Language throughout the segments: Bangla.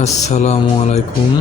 আসসালামু আলাইকুম।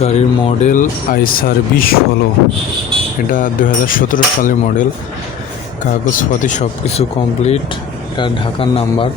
গাড়ির মডেল আইসার বিশ হলো এটা দু সতেরো সালের মডেল। কাগজপাতি সব কিছু কমপ্লিট। এটা ঢাকার নাম্বার।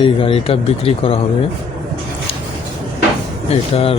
এই গাড়িটা বিক্রি করা হবে। এটার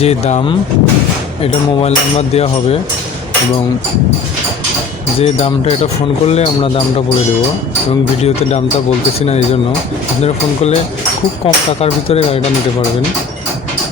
যে দাম, এটা মোবাইল নাম্বার দেওয়া হবে এবং যে দামটা এটা ফোন করলে আমরা দামটা বলে দেবো এবং ভিডিওতে দামটা বলতেছি না এই জন্য আপনারা ফোন করলে খুব কম টাকার ভিতরে গাড়িটা নিতে পারবেন।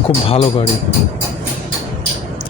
খুব ভালো গাড়ি।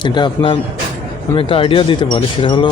এটা আপনার আমি একটা আইডিয়া দিতে পারি, সেটা হলো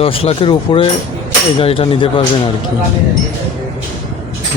দশ লাখের উপরে এই গাড়িটা নিতে পারবেন আর কি।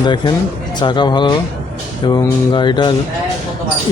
দেখেন, চাকা ভালো এবং গাড়িটার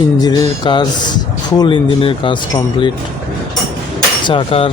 ইঞ্জিনের কাজ ফুল ইঞ্জিনের কাজ কমপ্লিট চাকার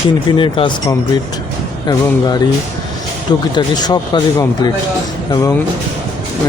তিন পিনের কাজ কমপ্লিট এবং গাড়ি টুকিটাকি সব কাজই কমপ্লিট এবং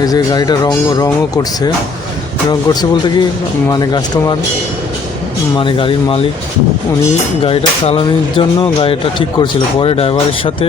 এই যে গাড়িটা রং রঙও করছে। রং করছে বলতে কি মানে কাস্টমার মানে গাড়ির মালিক, উনি গাড়িটা চালানোর জন্য গাড়িটা ঠিক করছিল। পরে ড্রাইভারের সাথে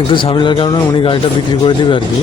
একটু ঝামেলার কারণে উনি গাড়িটা বিক্রি করে দিবে আর কি।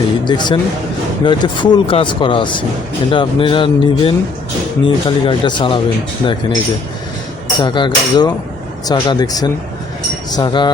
এই দেখছেন, গাড়িতে ফুল কাজ করা আছে। এটা আপনারা নেবেন, নিয়ে খালি গাড়িটা চালাবেন। দেখেন এই যে চাকার কাজও চাকা দেখছেন। চাকা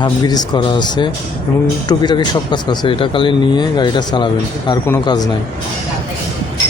হাফ গ্রিজ করা আছে এবং টুকিটাকি সব কাজ আছে। এটা খালি নিয়ে গাড়িটা চালাবেন, আর কোনো কাজ নাই।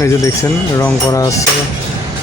এই যে দেখছেন, রং করা আছে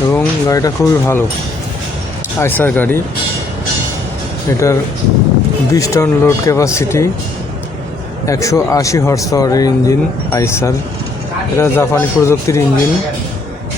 এবং গাড়িটা খুবই ভালো। আইসার গাড়ি। এটার বিশ টন লোড ক্যাপাসিটি একশো আশি হর্স পাওয়ারের ইঞ্জিন আইসার। এটা জাপানি প্রযুক্তির ইঞ্জিন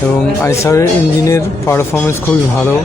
এবং আইসারের ইঞ্জিনের পারফরমেন্স খুবই ভালো।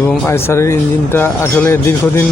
এবং আইসারের ইঞ্জিনটা আসলে দীর্ঘদিন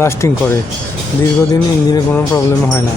লাস্টিং করে। দীর্ঘদিন ইঞ্জিনে কোনো প্রবলেম হয় না।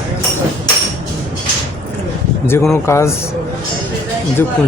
যে কোনো কাজ,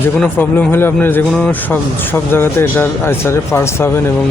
যে কোনো প্রবলেম হলে আপনার যে কোনো সব সব জায়গাতে এটার আইসারের পার্টস পাবেন এবং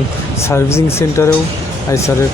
সার্ভিসিং সেন্টারেও আইসারের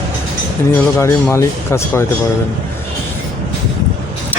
ইনি হলো গাড়ির মালিক, কাজ করাতে পারবেন।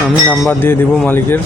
আমি নাম্বার দিয়ে দিব মালিকের।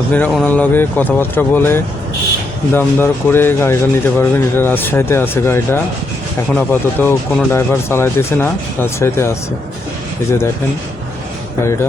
আপনারা ওনার লগে কথাবার্তা বলে দাম দর করে গাড়িটা নিতে পারবেন। এটা রাজশাহীতে আছে গাড়িটা। এখন আপাতত কোনো ড্রাইভার চালাইতেছে না রাজশাহীতে আছে। এই যে দেখেন গাড়িটা।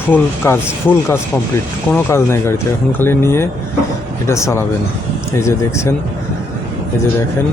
ফুল কাজ ফুল কাজ কমপ্লিট কোনো কাজ নেই গাড়িতে, এখন খালি নিয়ে এটা চালাবেন। এই যে দেখছেন, এই যে দেখেন।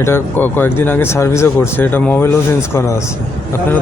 এটা কয়েকদিন আগে সার্ভিসও করছে, এটা মোবাইলও চেঞ্জ করা আছে। আপনারা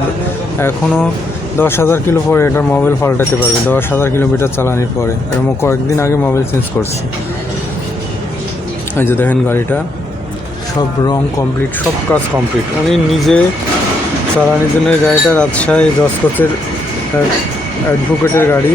এখনও দশ হাজার কিলো পরে এটার মোবাইল পাল্টাতে পারবে, দশ হাজার কিলোমিটার চালানোর পরে। এবং কয়েকদিন আগে মোবাইল চেঞ্জ করছে। এই যে দেখেন গাড়িটা, সব রং কমপ্লিট সব কাজ কমপ্লিট উনি নিজে চালানোর জন্য গাড়িটা রাজশাহী দশকচের অ্যাডভোকেটের গাড়ি।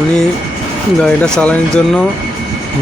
উনি গাড়িটা চালানোর জন্য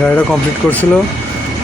গাড়িটা কমপ্লিট করছিল।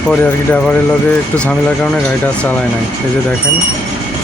পরে আর কি ড্রাইভারের লগে একটু ঝামেলার কারণে গাড়িটা চালায় নাই। এই যে দেখেন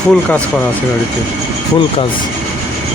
ফুল কাজ করা আছে গাড়িতে ফুল কাজ।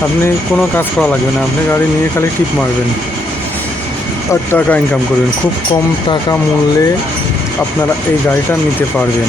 আপনি কোনো কাজ করা লাগবে না, আপনি গাড়ি নিয়ে খালি টিপ মারবেন। আর টাকা ইনকাম করবেন, খুব কম টাকা মূল্যে আপনারা এই গাড়িটা নিতে পারবেন।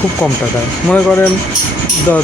খুব কম টাকায়। মনে করেন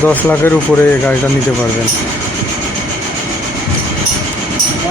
দশ লাখের উপরে এই গাড়িটা নিতে পারবেন।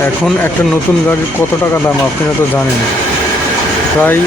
এখন একটা নতুন গাড়ির কত টাকা দাম আপনারা তো জানেন। প্রায়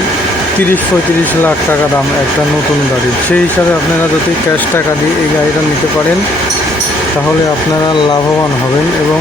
তিরিশ, পঁয়ত্রিশ লাখ টাকা দাম একটা নতুন গাড়ি। সেই হিসাবে আপনারা যদি ক্যাশ টাকা দিয়ে এই গাড়িটা নিতে পারেন, তাহলে আপনারা লাভবান হবেন এবং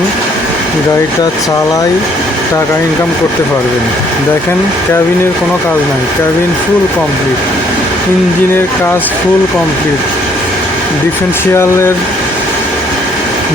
গাড়িটা চালাই টাকা ইনকাম করতে পারবেন। দেখেন, ক্যাবিনের কোনো কাজ নাই। ক্যাবিন ফুল কমপ্লিট ইঞ্জিনের কাজ ফুল কমপ্লিট ডিফেন্সিয়ালের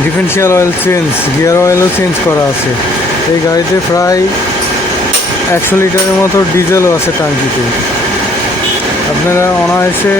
ডিফেন্সিয়াল অয়েল চেঞ্জ গিয়ার অয়েলও চেঞ্জ করা আছে। এই গাড়িতে প্রায় একশো লিটারের মতো ডিজেলও আছে টাঙ্কিতে আপনারা অনায়াসে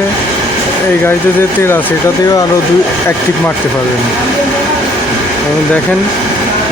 এই গাড়িতে যে তেল আছে, এটাতেও আরও দুই, এক টিপ মারতে পারবেন। এবং দেখেন,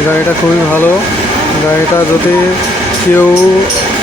গাড়িটা খুবই ভালো। গাড়িটা যদি কেউ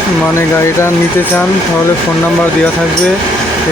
মানে গাড়িটা নিতে চান, তাহলে ফোন নাম্বার দেওয়া থাকবে।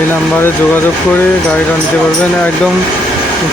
এই নাম্বারে যোগাযোগ করে গাড়িটা নিতে পারবেন। একদম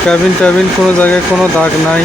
ক্যাবিন ট্যাবিন কোনো জায়গায় কোনো দাগ নাই।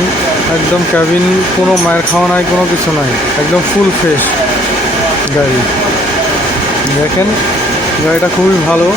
একদম ক্যাবিন কোনো মায়ের খাওয়া নাই, কোনো কিছু নাই। একদম ফুল ফ্রেশ গাড়ি। দেখেন, গাড়িটা খুবই ভালো।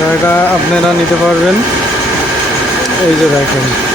গাড়িটা আপনারা নিতে পারবেন। এই যে দেখেন।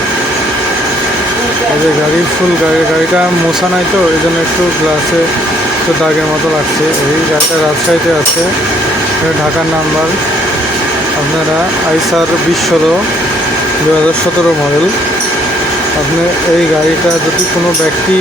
এই যে গাড়ি ফুল গাড়ি, গাড়িটা মোছা নাই তো, এই জন্য একটু গ্লাসে একটু দাগের মতো লাগছে। এই গাড়িটা রাজশাহীতে আছে ঢাকার নাম্বার। আপনারা আইসার বিশ দু হাজার সতেরো মডেল। আপনি এই গাড়িটা যদি কোনো ব্যক্তি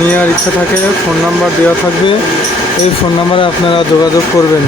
নেওয়ার ইচ্ছা থাকে ফোন নাম্বার দেওয়া থাকবে। এই ফোন নাম্বারে আপনারা যোগাযোগ করবেন।